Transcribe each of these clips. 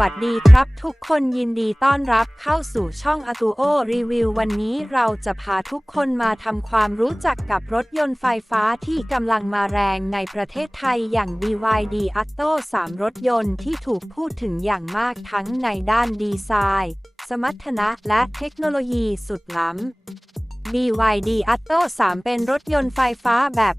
วัสดีครับทุกคนยินดีต้อนรับเข้าสู่ช่อง a t u o Review วันนี้เราจะพาทุกคนมาทำความรู้จักกับรถยนต์ไฟฟ้าที่กำลังมาแรงในประเทศไทยอย่าง BYD Atto 3 รถยนต์ที่ถูกพูดถึงอย่างมากทั้งในด้านดีไซน์ สมรรถนะและเทคโนโลยีสุดล้ำ BYD Atto 3 เป็นรถยนต์ไฟฟ้าแบบ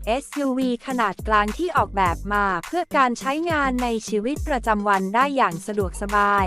SUV ขนาดกลางที่ออกแบบมาเพื่อการใช้งานในชีวิตประจำวันได้อย่างสะดวกสบาย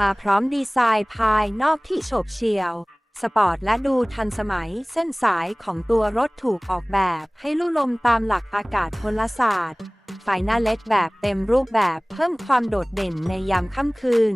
มาพร้อมดีไซน์ภายนอกที่โฉบเฉี่ยว สปอร์ตและดูทันสมัยเส้นสายของตัวรถถูกออกแบบให้ลู่ลมตามหลักอากาศพลศาสตร์ ไฟหน้าเล็ดแบบเต็มรูปแบบเพิ่มความโดดเด่นในยามค่ำคืน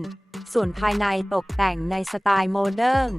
ส่วนภายในตกแต่งในสไตล์โมเดิร์น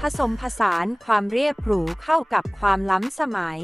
ผสมผสานความเรียบหรูเข้ากับความล้ำสมัย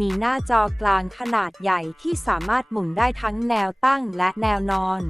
มีหน้าจอกลางขนาดใหญ่ที่สามารถหมุนได้ทั้งแนวตั้งและแนวนอน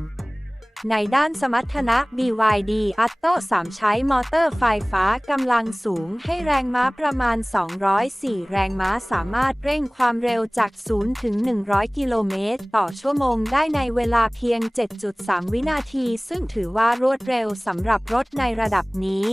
ในด้านสมรรถนะ BYD Atto 3 ใช้มอเตอร์ไฟฟ้ากำลังสูงให้แรงม้าประมาณ 204 แรงม้าสามารถเร่งความเร็วจาก 0 ถึง 100 กิโลเมตร ต่อชั่วโมงได้ในเวลาเพียง 7.3 วินาที ซึ่งถือว่ารวดเร็วสำหรับรถในระดับนี้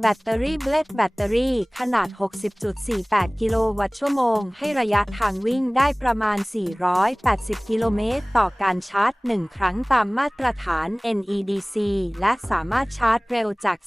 แบตเตอรี่เบลดแบตเตอรี่ขนาด 60.48 กิโลวัตต์ชั่วโมง ให้ระยะทางวิ่งได้ประมาณ 480 กิโลเมตร ต่อการชาร์จ 1 ครั้งตามมาตรฐาน NEDC และสามารถชาร์จเร็วจาก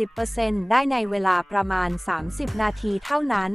30-80%ได้ในเวลาประมาณ 30 นาทีเท่านั้น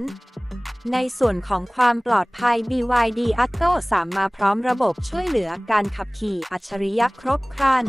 ในส่วนของความปลอดภัย BYD Atto 3 มาพร้อมระบบช่วยเหลือการขับขี่อัจฉริยะครบครัน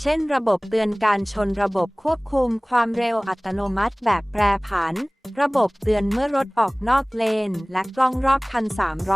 เช่นระบบเตือนการชนระบบควบคุมความเร็วอัตโนมัติแบบแปรผัน ระบบเตือนเมื่อรถออกนอกเลน และกล้องรอบคัน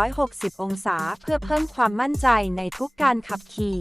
360 องศา เพื่อเพิ่มความมั่นใจในทุกการขับขี่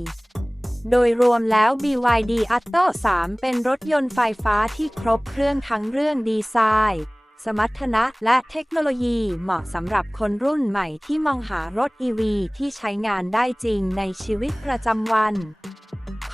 โดยรวมแล้ว BYD Atto 3 เป็นรถยนต์ไฟฟ้าที่ครบเครื่องทั้งเรื่องดีไซน์ สมรรถนะและเทคโนโลยีเหมาะสำหรับคนรุ่นใหม่ที่มองหารถ EV ที่ใช้งานได้จริงในชีวิตประจำวัน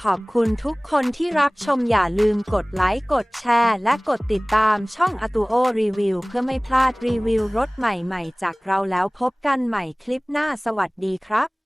ขอบคุณทุกคนที่รับชมอย่าลืมกดไลค์ กดแชร์ และกดติดตามช่อง a t u o Review เพื่อไม่พลาดรีวิวรถใหม่ๆ จากเราแล้วพบกันใหม่คลิปหน้าสวัสดีครับ